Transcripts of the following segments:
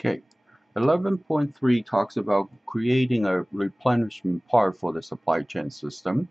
Okay, 11.3 talks about creating a replenishment part for the supply chain system.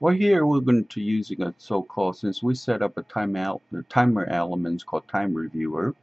Well, here we're going to using a so-called, since we set up a time el timer element called time reviewer,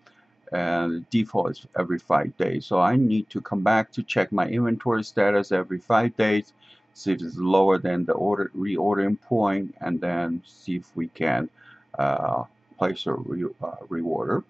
and default is every five days. So I need to come back to check my inventory status every five days, see if it's lower than the order reordering point, and then see if we can uh, place a re uh, reorder.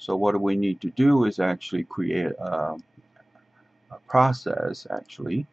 So what we need to do is actually create a, a process actually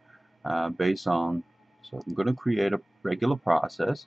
uh, based on so I'm going to create a regular process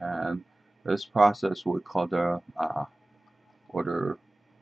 and this process we call the uh, order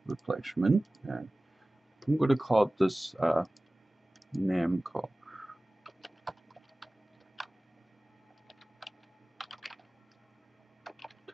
replacement and I'm going to call this uh, name called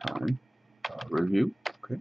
time uh, review okay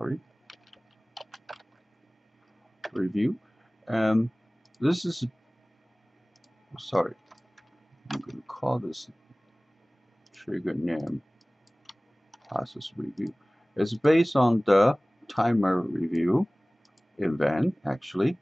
sorry. Review. And this is sorry. I'm to call this trigger name process review. It's based on the timer review event actually.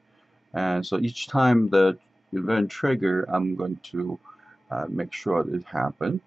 And so each time the event trigger I'm going to uh, make sure it happens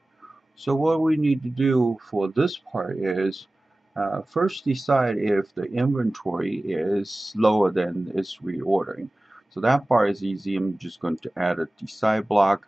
so what we need to do for this part is uh, first decide if the inventory is lower than its reordering so that part is easy. I'm just going to add a decide block.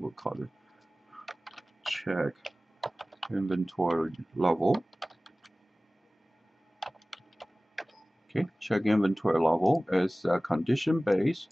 We'll call it check inventory level. Okay, check inventory level is uh, condition based.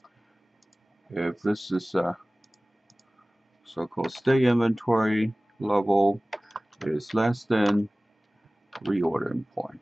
If this is a so-called state inventory level is less than reordering point,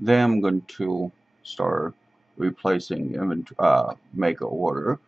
then I'm going to start replacing inventory, uh, make an order.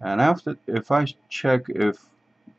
And after, if I check if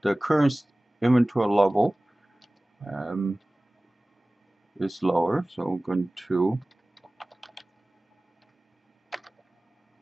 the current inventory level um, is lower, so I'm going to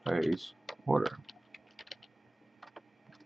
place order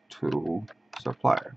to supplier.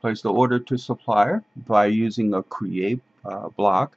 Place the order to supplier by using a create uh, block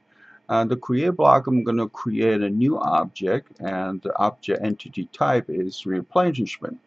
uh, the create block, I'm going to create a new object, and the object entity type is replenishment.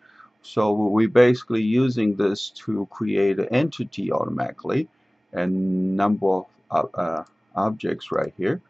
So we're basically using this to create an entity automatically, and number of uh, uh, objects right here.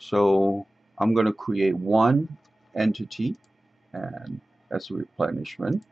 So I'm going to create one entity, and that's replenishment,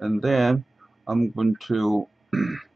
and then I'm going to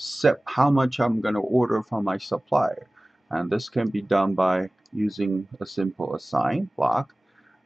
set how much I'm going to order from my supplier. And this can be done by using a simple assign block.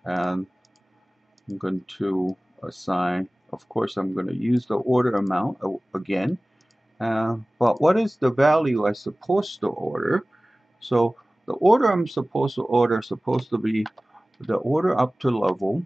And I'm going to assign of course I'm going to use the order amount again. Uh, but what is the value I'm supposed to order? So the order I'm supposed to order is supposed to be the order up to level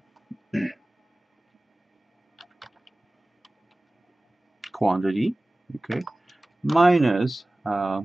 quantity okay minus uh,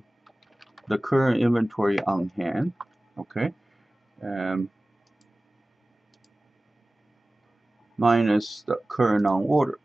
the current inventory on hand okay? Um, minus the current on order.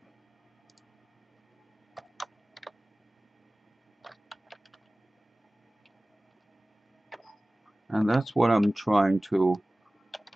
And that's what I'm trying to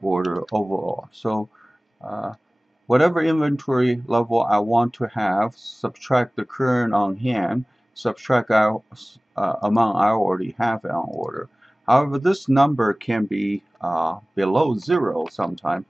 order overall. So uh, whatever inventory level I want to have subtract the current on hand subtract our uh, amount I already have on order. However, this number can be uh, below zero sometime.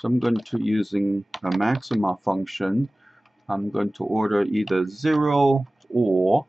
So I'm going to using a maxima function. I'm going to order either zero or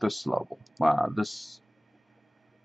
this level, uh, this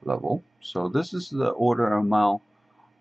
level. So this is the order amount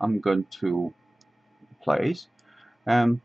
I'm going to place. And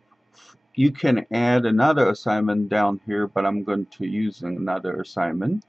you can add another assignment down here, but I'm going to use another assignment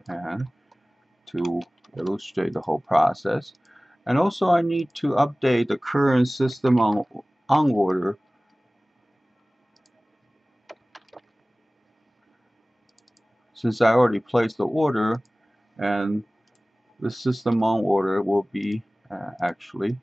to illustrate the whole process. And also I need to update the current system on, on order since I already placed the order and the system on order will be uh, actually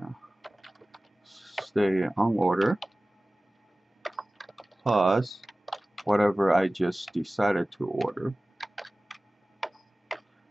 uh, stay on order plus whatever I just decided to order.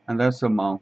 And that's the amount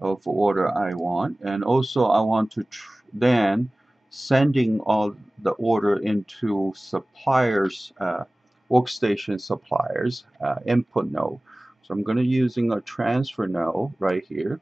of order I want. And also I want to then sending all the order into suppliers uh, workstation suppliers uh, input node. So I'm going to using a transfer node right here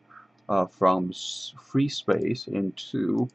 uh, from free space into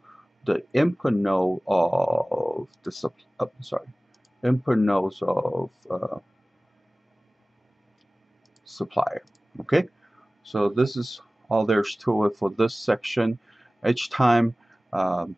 the input node of the sub uh, sorry input nodes of uh, supplier okay? So this is all there's to it for this section. Each time um,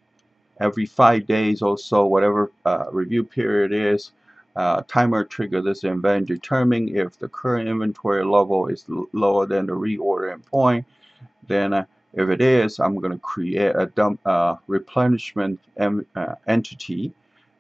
every five days or so whatever uh, review period is uh, timer trigger this event determine if the current inventory level is lower than the reordering point. Then uh, if it is I'm going to create a dump uh, replenishment uh, entity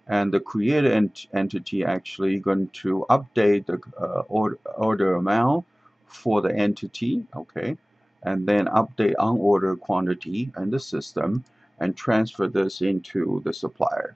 and the created ent entity actually going to update the uh, order, order amount for the entity okay? And then update unordered quantity in the system and transfer this into the supplier.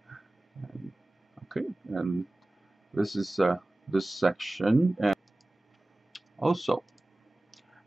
And, okay and this is uh, this section. And also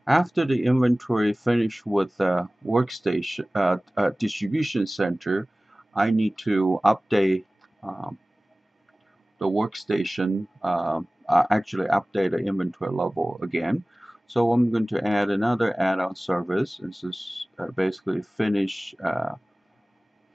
after the inventory finish with the workstation uh, uh, distribution center I need to update um, the workstation uh, actually update the inventory level again. So I'm going to add another add-on service. This is uh, basically finish uh,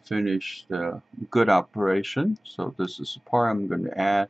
finish the good operation. So this is the part I'm going to add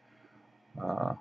uh,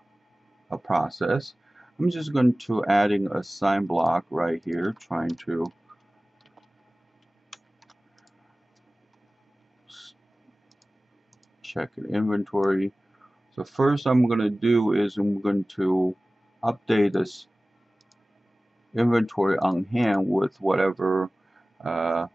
a process. I'm just going to adding a sign block right here trying to check an inventory. So first I'm going to do is I'm going to update this inventory on hand with whatever uh,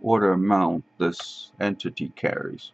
order amount this entity carries.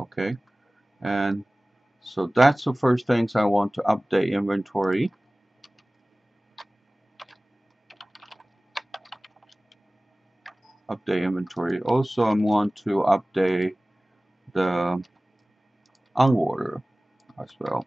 Okay. And so that's the first things I want to update inventory. Update inventory. Also, I want to update the unorder as well.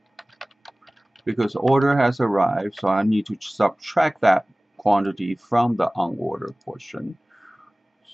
Because order has arrived, so I need to subtract that quantity from the unorder portion.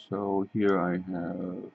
So here I have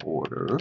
unorder.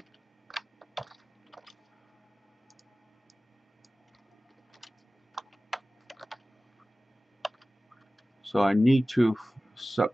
So I need to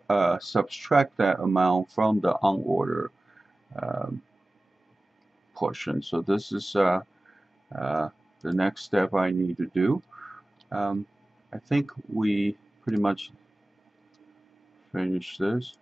uh, subtract that amount from the unorder um, portion. So this is uh, uh, the next step I need to do. Um, I think we pretty much finished this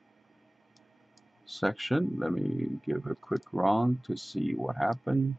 section. Let me give a quick run to see what happened.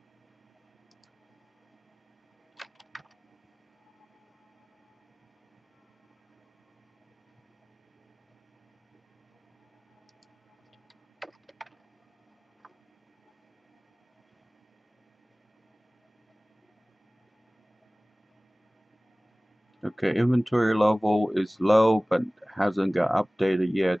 Okay, inventory level is low but hasn't got updated yet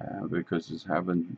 uh, because it's haven't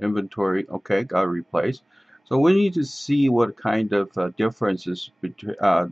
inventory okay got replaced. So we need to see what kind of uh, differences between uh,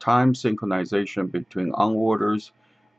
time synchronization between on orders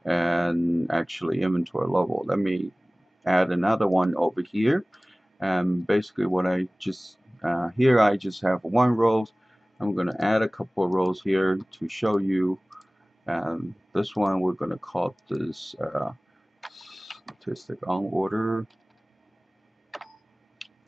and actually inventory level. Let me add another one over here and basically what I just uh, here I just have one rows I'm going to add a couple of rows here to show you. And this one we're going to call this uh, statistic on order.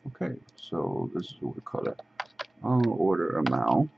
Okay so this is what we call it on order amount.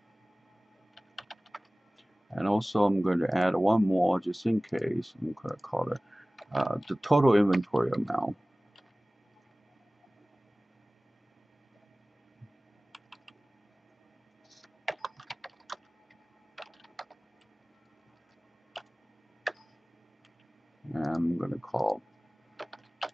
And also I'm going to add one more just in case. I'm going to call it uh, the total inventory amount I'm going to call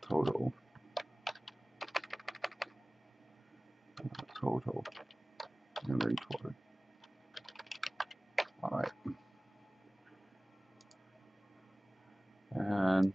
total total inventory. All right. And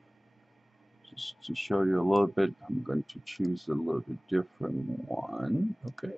just to show you a little bit, I'm going to choose a little bit different one. Okay.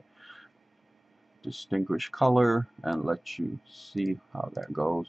Distinguish color and let you see how that goes.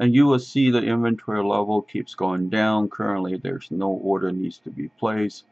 And you will see the inventory level keeps going down. Currently there's no order needs to be placed.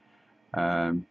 Um,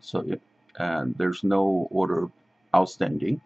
so it, and there's no order outstanding.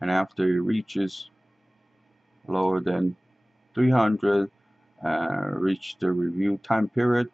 And after it reaches lower than 300 uh, reach the review time period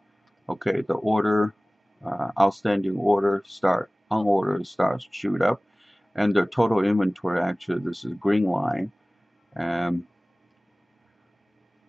okay the order uh, outstanding order start on order starts shoot up. And the total inventory actually this is green line um,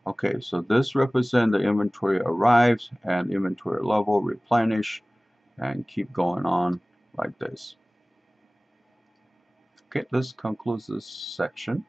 okay, so this represents the inventory arrives and inventory level replenish and keep going on like this. Okay, this concludes this section.